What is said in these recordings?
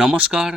নমস্কার।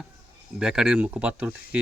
বেকারের মুখপাত্র থেকে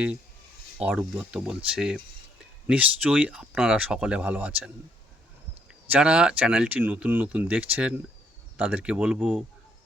অরূপ দত্ত বলছে, নিশ্চয়ই আপনারা সকলে ভালো আছেন। যারা চ্যানেলটি নতুন নতুন দেখছেন, তাদেরকে বলব,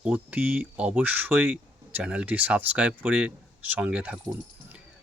অতি অবশ্যই চ্যানেলটি সাবস্ক্রাইব করে সঙ্গে থাকুন।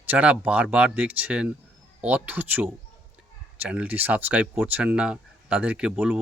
যারা বারবার দেখছেন, অথচ চ্যানেলটি সাবস্ক্রাইব করছেন না, তাদেরকে বলব,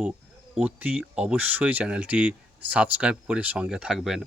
অতি অবশ্যই চ্যানেলটি সাবস্ক্রাইব করে সঙ্গে থাকবেন।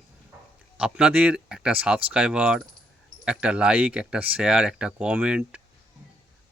আপনাদের একটা সাবস্ক্রাইবার একটা লাইক একটা শেয়ার একটা কমেন্ট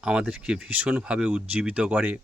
আমাদেরকে ভীষণভাবে উজ্জীবিত করে।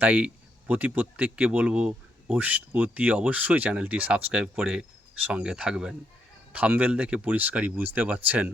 তাই প্রতি প্রত্যেককে বলব অতি অবশ্যই চ্যানেলটি সাবস্ক্রাইব করে সঙ্গে থাকবেন। থামবেল দেখে পরিষ্কারই বুঝতে পারছেন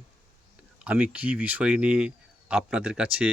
আমি কি বিষয় নিয়ে আপনাদের কাছে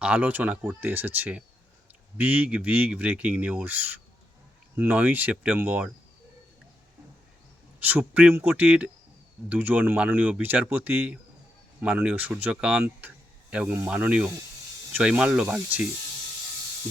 আলোচনা করতে এসেছে। বিগ বিগ ব্রেকিং নিউজ নয়ই সেপ্টেম্বর সুপ্রিম কোর্টের দুজন মাননীয় বিচারপতি, মাননীয় সূর্যকান্ত এবং মাননীয় জয়মাল্য বাগচি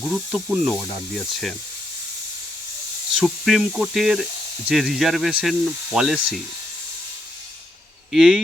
গুরুত্বপূর্ণ অর্ডার দিয়েছে। সুপ্রিম কোর্টের যে রিজার্ভেশন পলিসি, এই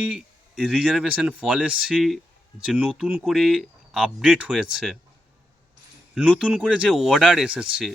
রিজার্ভেশন পলিসি যে নতুন করে আপডেট হয়েছে, নতুন করে যে অর্ডার এসেছে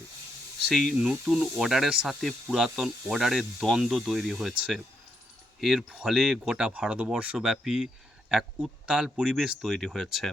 সেই নতুন অর্ডারের সাথে পুরাতন অর্ডারের দ্বন্দ্ব তৈরি হয়েছে। এর ফলে গোটা ভারতবর্ষব্যাপী এক উত্তাল পরিবেশ তৈরি হয়েছে।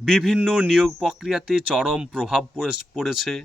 বিভিন্ন নিয়োগ প্রক্রিয়াতে চরম প্রভাব পড়ে- পড়েছে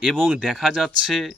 এবং দেখা যাচ্ছে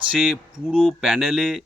যে পুরো প্যানেলে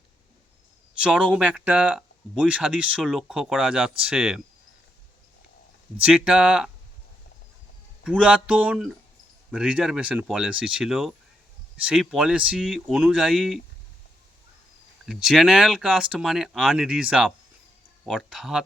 চরম একটা বৈসাদৃশ্য লক্ষ্য করা যাচ্ছে, যেটা পুরাতন রিজার্ভেশন পলিসি ছিল। সেই পলিসি অনুযায়ী জেনারেল কাস্ট মানে আনরিজার্ভ অর্থাৎ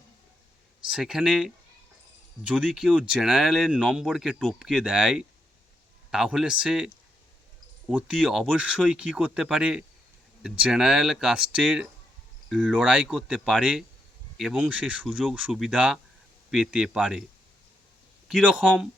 সেখানে যদি কেউ জেনারেলের নম্বরকে টপকে দেয়, তাহলে সে অতি অবশ্যই কি করতে পারে? জেনারেল কাস্টের লড়াই করতে পারে এবং সে সুযোগ সুবিধা পেতে পারে। কীরকম?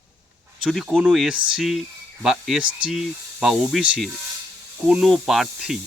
যদি কোনো এসসি বা এসটি বা ওবিসির কোনো প্রার্থী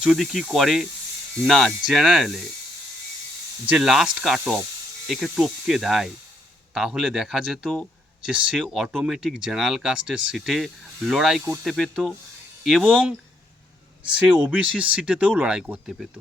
যদি কি করে না জেনারেলে যে লাস্ট কাট অফ একে টপকে দেয়, তাহলে দেখা যেত যে সে অটোমেটিক জেনারেল কাস্টের সিটে লড়াই করতে পেত এবং সে ওবিসির সিটেতেও লড়াই করতে পেত।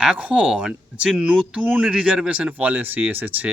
এখন যে নতুন রিজার্ভেশন পলিসি এসেছে,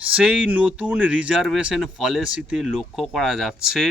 সেই নতুন রিজার্ভেশন পলিসিতে লক্ষ্য করা যাচ্ছে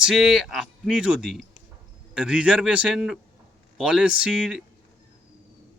যে আপনি যদি রিজার্ভেশন পলিসির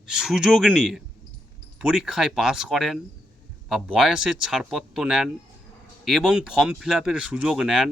সুযোগ নিয়ে পরীক্ষায় পাস করেন বা বয়সের ছাড়পত্র নেন এবং ফর্ম ফিল আপের সুযোগ নেন,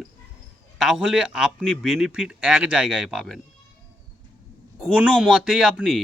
তাহলে আপনি বেনিফিট এক জায়গায় পাবেন। কোনো মতেই আপনি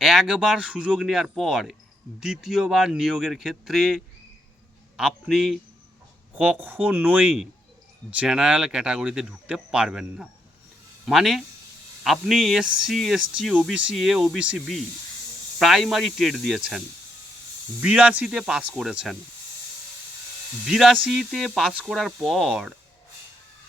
একবার সুযোগ নেওয়ার পর দ্বিতীয়বার নিয়োগের ক্ষেত্রে আপনি কখনোই জেনারেল ক্যাটাগরিতে ঢুকতে পারবেন না। মানে আপনি SC ST OBC A OBC B primary TET দিয়েছেন, বিরাশিতে পাস করেছেন। বিরাশিতে পাস করার পর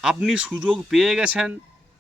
আপনি সুযোগ পেয়ে গেছেন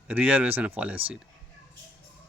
রিজার্ভেশন পলিসির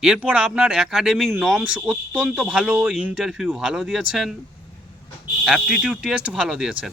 এরপর আপনার একাডেমিক নর্মস অত্যন্ত ভালো ইন্টারভিউ ভালো দিয়েছেন অ্যাপটিটিউড টেস্ট ভালো দিয়েছেন।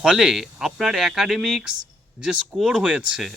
ফলে আপনার একাডেমিক্স যে স্কোর হয়েছে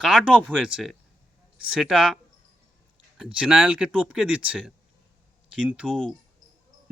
কাট অফ হয়েছে, সেটা জেনারেলকে টপকে দিচ্ছে। কিন্তু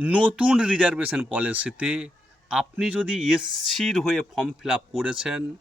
নতুন রিজার্ভেশন পলিসিতে আপনি যদি এসসির হয়ে ফর্ম ফিল আপ করেছেন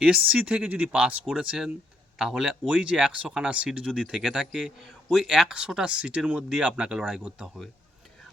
এসসি থেকে যদি পাস করেছেন, তাহলে ওই যে একশোখানা সিট যদি থেকে থাকে, ওই একশোটা সিটের মধ্যে আপনাকে লড়াই করতে হবে।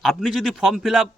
আপনি যদি ফর্ম ফিল আপ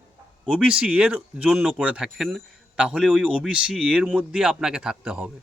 ওবিসি এর জন্য করে থাকেন তাহলে ওই ওবিসি এর মধ্যে আপনাকে থাকতে হবে।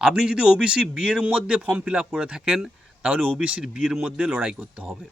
আপনি যদি ওবিসি বি এর মধ্যে ফর্ম ফিল আপ করে থাকেন, তাহলে ওবিসির বি এর মধ্যে লড়াই করতে হবে।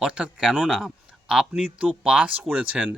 অর্থাৎ কেননা, আপনি তো পাস করেছেন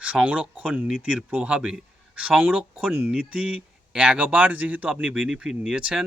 সংরক্ষণ নীতির প্রভাবে। সংরক্ষণ নীতি একবার যেহেতু আপনি বেনিফিট নিয়েছেন,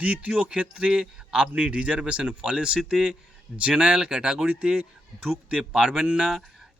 দ্বিতীয় ক্ষেত্রে আপনি রিজার্ভেশন পলিসিতে জেনারেল ক্যাটাগরিতে ঢুকতে পারবেন না।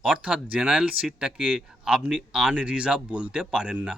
অর্থাৎ জেনারেল সিটটাকে আপনি আনরিজার্ভ বলতে পারেন না।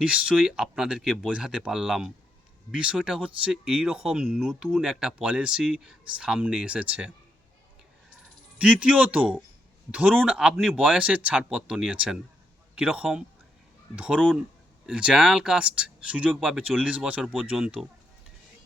নিশ্চয়ই আপনাদেরকে বোঝাতে পারলাম। বিষয়টা হচ্ছে এই রকম নতুন একটা পলিসি সামনে এসেছে। তৃতীয়ত ধরুন আপনি বয়সের ছাড়পত্র নিয়েছেন। কীরকম? ধরুন জেনারেল কাস্ট সুযোগ পাবে চল্লিশ বছর পর্যন্ত।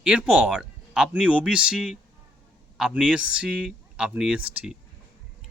এরপর আপনি ওবিসি আপনি এসসি আপনি এসটি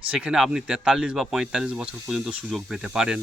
সেখানে আপনি তেতাল্লিশ বা পঁয়তাল্লিশ বছর পর্যন্ত সুযোগ পেতে পারেন।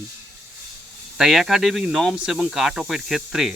তাই একাডেমিক নর্মস এবং কাট অফের ক্ষেত্রে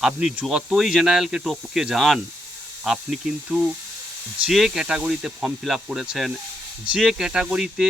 আপনি যতই জেনারেলকে টপকে যান, আপনি কিন্তু যে ক্যাটাগরিতে ফর্ম ফিল আপ করেছেন, যে ক্যাটাগরিতে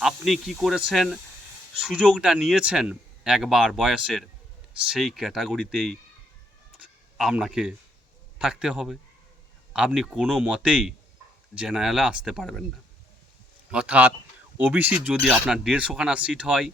আপনি কি করেছেন, সুযোগটা নিয়েছেন একবার বয়সের, সেই ক্যাটাগরিতেই আপনাকে থাকতে হবে। আপনি কোনো মতেই জেনারেলে আসতে পারবেন না। অর্থাৎ ওবিসির যদি আপনার দেড়শোখানা সিট হয়,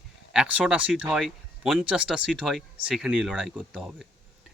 একশোটা সিট হয় পঞ্চাশটা সিট হয় সেখানেই লড়াই করতে হবে।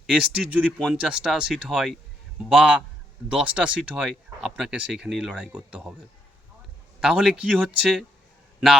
এসটির যদি পঞ্চাশটা সিট হয় বা দশটা সিট হয়, আপনাকে সেইখানেই লড়াই করতে হবে। তাহলে কি হচ্ছে? না,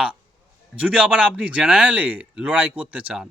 যদি আবার আপনি জেনারেলে লড়াই করতে চান,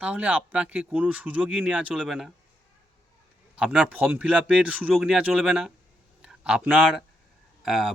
তাহলে আপনাকে কোনো সুযোগই নেওয়া চলবে না। আপনার ফর্ম ফিল আপের সুযোগ নেওয়া চলবে না। আপনার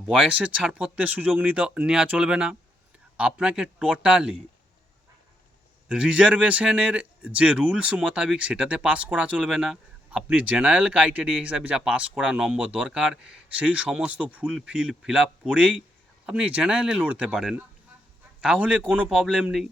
বয়সের ছাড়পত্রের সুযোগ নিতে নেওয়া চলবে না। আপনাকে টোটালি রিজার্ভেশনের যে রুলস মোতাবিক সেটাতে পাস করা চলবে না। আপনি জেনারেল ক্রাইটেরিয়া হিসাবে যা পাস করা নম্বর দরকার, সেই সমস্ত ফুল ফিল ফিল আপ করেই আপনি জেনারেলে লড়তে পারেন। তাহলে কোনো প্রবলেম নেই।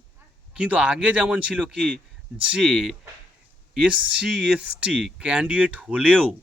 কিন্তু আগে যেমন ছিল কি যে এসসি, এসটি ক্যান্ডিডেট হলেও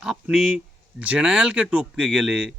আপনি জেনারেলকে টপকে গেলে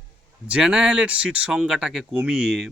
জেনারেলের সিট সংখ্যাটাকে কমিয়ে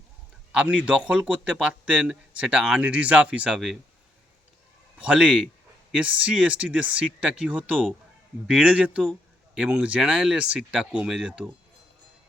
আপনি দখল করতে পারতেন সেটা আনরিজার্ভ হিসাবে। ফলে এসসি এসটিদের সিটটা কি হতো? বেড়ে যেত এবং জেনারেলের সিটটা কমে যেত।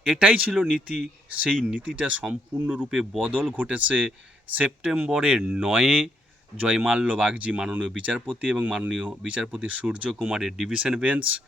এটাই ছিল নীতি। সেই নীতিটা সম্পূর্ণরূপে বদল ঘটেছে সেপ্টেম্বরের নয়ে জয়মাল্য বাগজি মাননীয় বিচারপতি এবং মাননীয় বিচারপতি সূর্যকুমারের ডিভিশন বেঞ্চ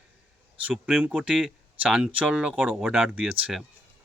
সুপ্রিম কোর্টে চাঞ্চল্যকর অর্ডার দিয়েছে।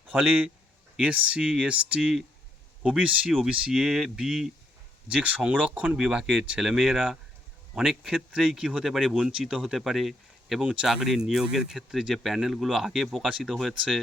ফলে SC ST OBC OBC A B যে সংরক্ষণ বিভাগের ছেলেমেয়েরা অনেক ক্ষেত্রেই কি হতে পারে, বঞ্চিত হতে পারে এবং চাকরির নিয়োগের ক্ষেত্রে যে প্যানেলগুলো আগে প্রকাশিত হয়েছে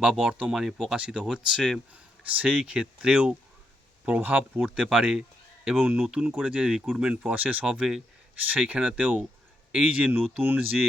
বা বর্তমানে প্রকাশিত হচ্ছে, সেই ক্ষেত্রেও প্রভাব পড়তে পারে এবং নতুন করে যে রিক্রুটমেন্ট প্রসেস হবে, সেইখানেতেও এই যে নতুন যে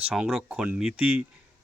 সংরক্ষণ নীতি,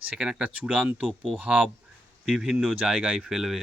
সেখানে একটা চূড়ান্ত প্রভাব বিভিন্ন জায়গায় ফেলবে।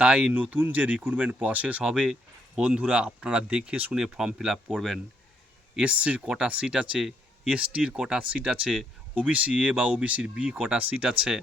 তাই নতুন যে রিক্রুটমেন্ট প্রসেস হবে, বন্ধুরা আপনারা দেখে শুনে ফর্ম ফিল আপ করবেন। এসসির কটা সিট আছে এসটির কটা সিট আছে ওবিসি এ বা ওবিসির বি কটা সিট আছে,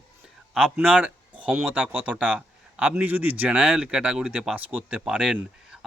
আপনার ক্ষমতা কতটা? আপনি যদি জেনারেল ক্যাটাগরিতে পাস করতে পারেন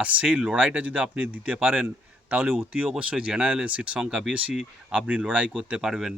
আর সেই লড়াইটা যদি আপনি দিতে পারেন, তাহলে অতি অবশ্যই জেনারেলের সিট সংখ্যা বেশি আপনি লড়াই করতে পারবেন।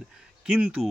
কিন্তু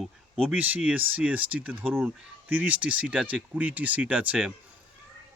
ওবিসি এসসি এসটিতে ধরুন তিরিশটি সিট আছে, কুড়িটি সিট আছে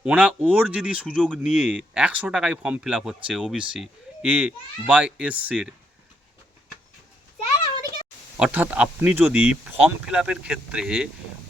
ওনা ওর যদি সুযোগ নিয়ে একশো টাকায় ফর্ম ফিল আপ হচ্ছে ওবিসি এ বা এসসির অর্থাৎ আপনি যদি ফর্ম ফিল আপের ক্ষেত্রে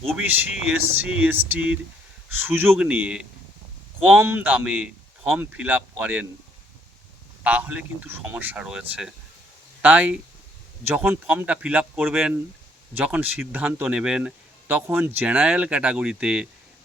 ওবিসি এসসি এসটির সুযোগ নিয়ে কম দামে ফর্ম ফিল আপ করেন, তাহলে কিন্তু সমস্যা রয়েছে। তাই যখন ফর্মটা ফিল আপ করবেন, যখন সিদ্ধান্ত নেবেন, তখন জেনারেল ক্যাটাগরিতে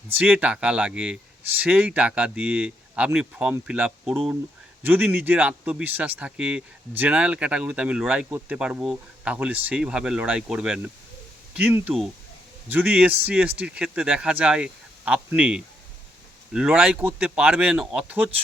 যে টাকা লাগে সেই টাকা দিয়ে আপনি ফর্ম ফিল আপ করুন। যদি নিজের আত্মবিশ্বাস থাকে, জেনারেল ক্যাটাগরিতে আমি লড়াই করতে পারব, তাহলে সেইভাবে লড়াই করবেন। কিন্তু যদি এসসি এসটির ক্ষেত্রে দেখা যায় আপনি লড়াই করতে পারবেন, অথচ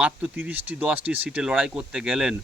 মাত্র তিরিশটি, দশটি সিটে লড়াই করতে গেলেন,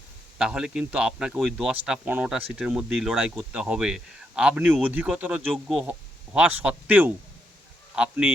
তাহলে কিন্তু আপনাকে ওই দশটা, পনেরোটা সিটের মধ্যেই লড়াই করতে হবে। আপনি অধিকতর যোগ্য হওয়া সত্ত্বেও আপনি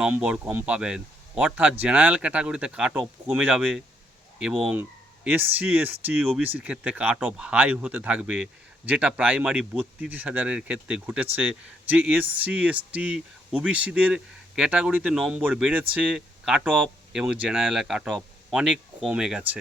নম্বর কম পাবেন। অর্থাৎ জেনারেল ক্যাটাগরিতে কাট অফ কমে যাবে এবং এসসি এসটি ওবিসির ক্ষেত্রে কাট অফ হাই হতে থাকবে, যেটা প্রাইমারি বত্রিশ হাজারের ক্ষেত্রে ঘটেছে। যে এসসি এসটি ওবিসিদের ক্যাটাগরিতে নম্বর বেড়েছে কাট অফ এবং জেনারেলের কাট অফ অনেক কমে গেছে।